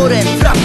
Reprezentatorem w rapu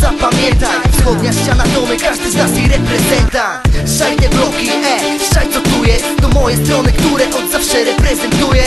Zapamiętaj, wschodnia ściana to my Każdy z nas jej reprezentant. Szaj te bloki, e, szaj co tu jest. To moje strony, które od zawsze reprezentuję.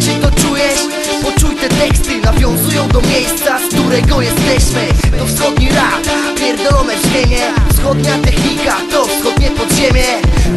Czy to czujesz? Poczuj te teksty Nawiązują do miejsca, z którego jesteśmy. To wschodni rap, pierdolone brzmienie. Wschodnia technika, to wschodnie podziemie.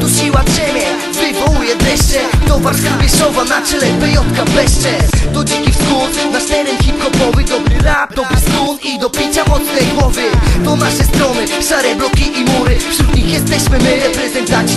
Tu siła drzemie, wywołuje deszcze To Warszawa Bieszowa na czele PJK Beszczes To dziki wschód, nasz teren hip-hopowy Dobry rap, dobry skun i do picia mocnej głowy. To nasze strony, szare bloki i mury. Wśród nich jesteśmy my, reprezentanci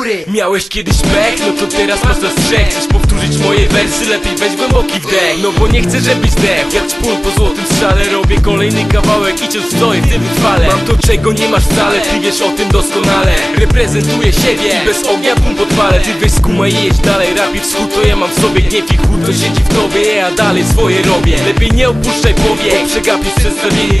kultury Miałeś kiedyś pech, no to teraz masz na strzech Chcesz powtórzyć moje wersy, lepiej weź głęboki wdech. No bo nie chcę, żebyś zdechł. Jak czpun po złotym strzale Robię kolejny kawałek i wciąż stoję w tym wytrwale. Mam to, czego nie masz wcale, ty wiesz o tym doskonale. Reprezentuję siebie. I bez ognia bum podpalę. Ty weź skumaj i jedź dalej, rapie wschód to ja mam w sobie Gniew i chłód to siedzi w tobie, ja dalej swoje robię. Lepiej nie opuszczaj powiek, przegapisz przedstawienie.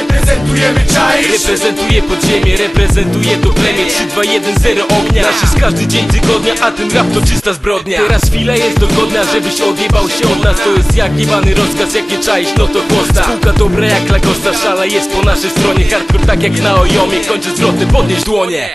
Reprezentujemy czaisz? Reprezentuję podziemie, reprezentuję to plemię 3, 2, 1, 0 ognia. Nasz jest każdy dzień tygodnia, a ten rap to czysta zbrodnia. Teraz chwila jest dogodna, żebyś odjebał się od nas. To jest jak rozkaz, jak nie czaisz, no to chłosta Spółka dobra jak lagosta, szala jest po naszej stronie. Hardcore tak jak na ojomie, kończę zwroty, podnieś dłonie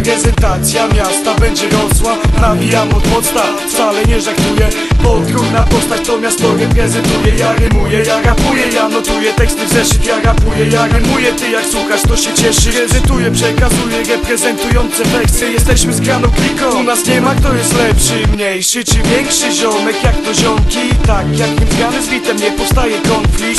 Reprezentacja miasta będzie rosła. Nawijam od podstaw, wcale nie żartuję. Podgórna postać to miasto reprezentuje Ja rymuję, ja rapuję, ja notuję teksty w zeszyt. Ja rapuję, ja rymuję, ty jak słuchasz to się cieszy. Prezentuję, przekazuję reprezentujące wersy Jesteśmy zgraną kliką, u nas nie ma kto jest lepszy Mniejszy czy większy ziomek, jak to ziomki. Tak jak nim zgrany z bitem nie powstaje konflikt.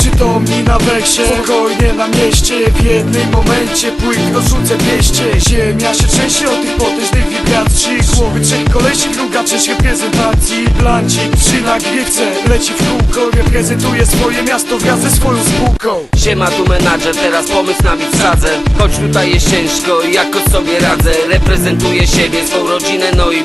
Przytomni na weksie, spokojnie na mieście W jednym momencie płyk rozrzucę 200 Ziemia się trzęsie od tych potężnych wibracji Głowy trzech kolesi, druga część reprezentacji. Blancik przy nagrywce, leci w kółko Reprezentuje swoje miasto wraz ze swoją spółką. Siema tu menadżer, teraz pomysł na mi wsadzę. Choć tutaj jest ciężko, jakoś sobie radzę. Reprezentuję siebie, swą rodzinę, no i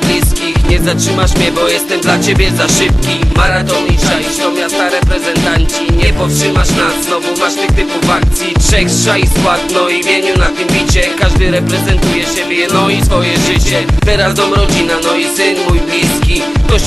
bliskich Nie zatrzymasz mnie, bo jestem dla ciebie za szybki. Maraton i czaisz to miasta reprezentanci. Nie powstrzymasz nas, znowu masz tych typów akcji. Trzech strzaj skład, no i wieniu na tym bicie. Każdy reprezentuje siebie, no i swoje życie. Teraz dom, rodzina, no i syn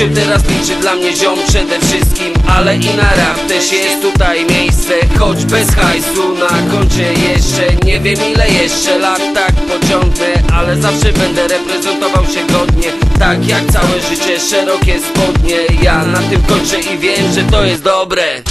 się teraz liczy dla mnie ziom przede wszystkim Ale i na rap też jest tutaj miejsce. Choć bez hajsu na koncie jeszcze Nie wiem ile jeszcze lat tak pociągnę Ale zawsze będę reprezentował się godnie Tak jak całe życie, szerokie spodnie. Ja na tym kończę i wiem, że to jest dobre